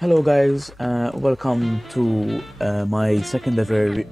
Hello guys, uh, welcome to uh, my second ever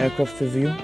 aircraft review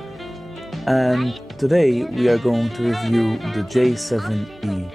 and today we are going to review the J7E.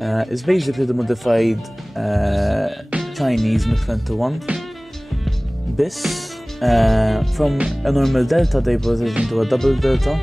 Uh, it's basically the modified uh, Chinese MiG-21 bis. Uh, from a normal delta they put it into a double delta.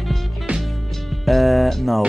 Uh, now,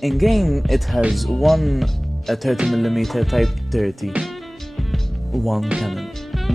in game it has one a 30mm Type 30 one cannon.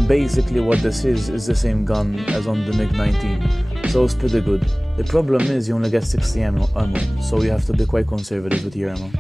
Basically what this is is the same gun as on the MiG-19, so it's pretty good. The problem is you only get 60 ammo, ammo so you have to be quite conservative with your ammo.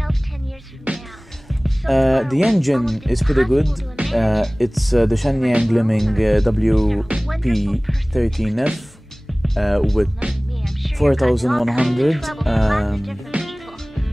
Uh, the engine is pretty good. Uh, it's uh, the Shenyang Liming uh, WP13F uh, with 4100 um,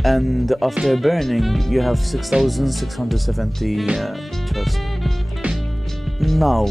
and after burning you have 6670 uh, thrust. Now,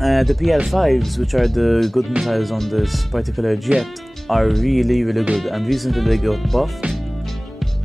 uh, the PL5s, which are the good missiles on this particular jet, are really, really good. And recently they got buffed,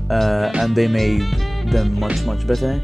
uh, and they made them much, much better.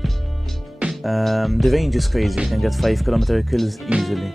Um, the range is crazy. You can get five kilometer kills easily.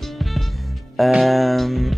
Um,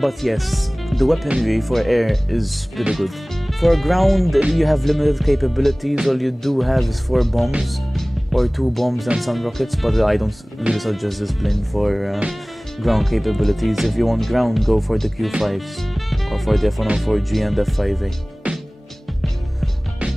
but yes, the weaponry for air is pretty good. For ground, you have limited capabilities. All you do have is four bombs or two bombs and some rockets, but I don't really suggest this plane for uh, ground capabilities. If you want ground, go for the Q5s or for the F104G and F5A.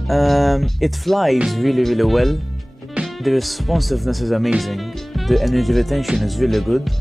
Um, it flies really, really well. The responsiveness is amazing. The energy retention is really good.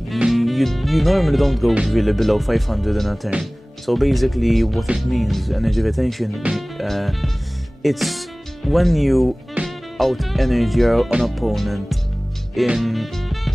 You, you, normally don't go really below 500 in a turn. So basically, what it means, energy retention, uh, it's when you out energy an opponent in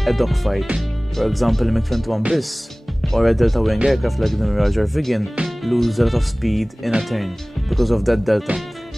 a dogfight. For example, a MiG-21 bis or a delta wing aircraft like the Mirage or Viggen lose a lot of speed in a turn because of that delta.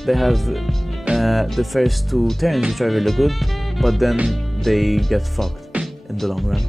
They have uh, the first two turns which are really good, but then they get fucked in the long run.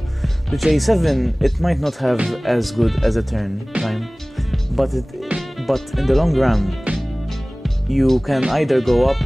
The J7 it might not have as good as a turn time, but it but in the long run you can either go up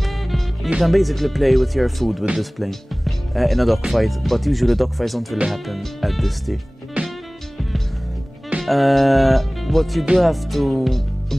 you can basically play with your food with this plane uh, in a dogfight, but usually dogfights don't really happen at this tier. Uh, what you do have to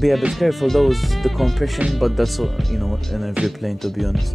be a bit careful though is the compression, but that's all, you know in every plane to be honest.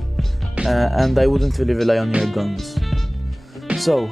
Uh, and I wouldn't really rely on your guns. So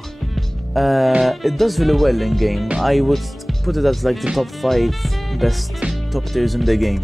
uh, it does really well in game. I would put it as like the top five best top tiers in the game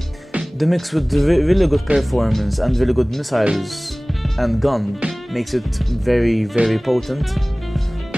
the mix with really good performance and really good missiles and gun makes it very very potent.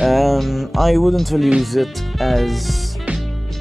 Um, I wouldn't really use it as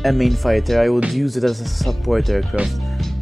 a main fighter. I would use it as a support aircraft.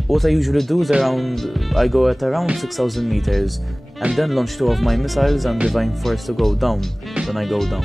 What I usually do is around I go at around 6,000 meters and then launch two of my missiles and if I'm to go down, then I go down.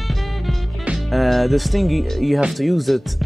Uh, this thing you have to use it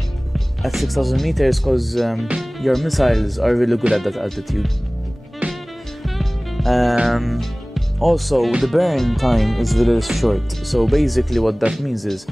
at 6,000 meters because um, your missiles are really good at that altitude. Um, also, the burn time is really short, so basically what that means is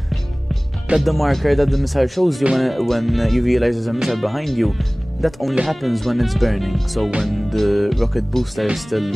that the marker that the missile shows you when, when you realize there's a missile behind you, that only happens when it's burning, so when the rocket booster is still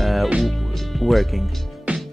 uh, working.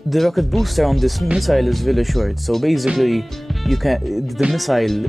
The rocket booster on this missile is really short, so basically you can the missile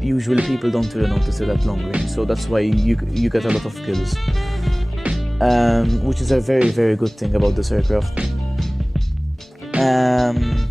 usually people don't really notice it at long range, so that's why you you get a lot of kills, um, which is a very very good thing about this aircraft. Um,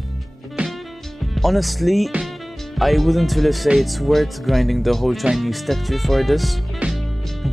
honestly, I wouldn't really say it's worth grinding the whole Chinese tech tree for this,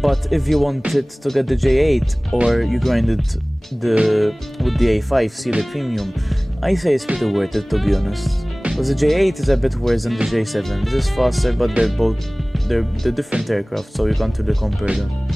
but if you wanted to get the J8 or you grinded the with the A5C the premium, I say it's pretty worth it to be honest. Because the J8 is a bit worse than the J7. This is faster, but they're both they're, they're different aircraft, so you can't really compare them.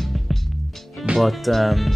But um,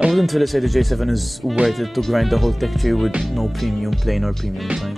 I wouldn't really say the J7 is worth it to grind the whole tech tree with no premium plane or premium time.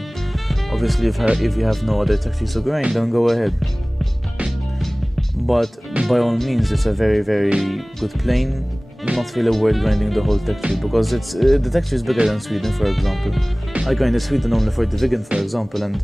Obviously, if, if you have no other tech trees to grind, then go ahead. But by all means, it's a very, very good plane. Not really worth grinding the whole tech tree because it's uh, the tech tree is bigger than Sweden, for example. I grinded Sweden only for the Viggen, for example, and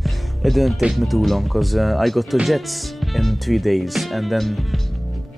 it didn't take me too long because uh, I got two jets in three days, and then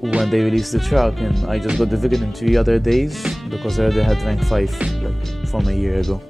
when they released the truck, and I just got the Viggen in three other days because I already had rank five like from a year ago.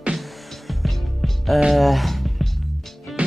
Uh,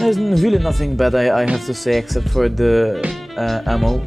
There's really nothing bad I, I have to say except for the uh, ammo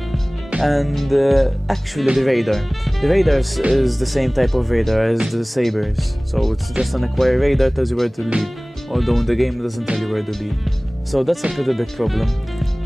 and uh, actually the radar. The radar is the same type of radar as the sabers, so it's just an acquired radar tells you where to lead, although the game doesn't tell you where to lead. So that's a pretty big problem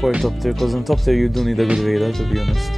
for top tier, because on top tier you do need a good radar to be honest.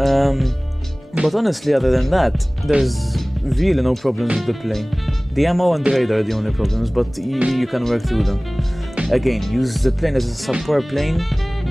Um, but honestly, other than that, there's really no problems with the plane. The ammo and the radar are the only problems, but you can work through them. Again, use the plane as a support plane,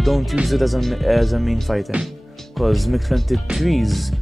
don't use it as a, as a main fighter. Because MiG-23s,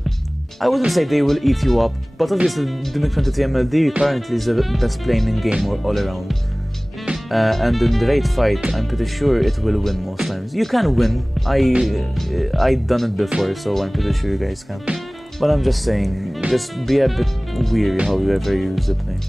I wouldn't say they will eat you up, but obviously the MiG-23 MLD currently is the best plane in game or all around. Uh, and in the raid fight, I'm pretty sure it will win most times. You can win. I uh, I done it before, so I'm pretty sure you guys can. But I'm just saying, just be a bit weary how you ever use the plane.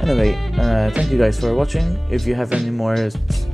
Anyway, uh, thank you guys for watching. If you have any more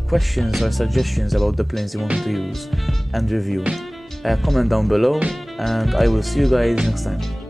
questions or suggestions about the planes you want to use and review, uh, comment down below, and I will see you guys next time.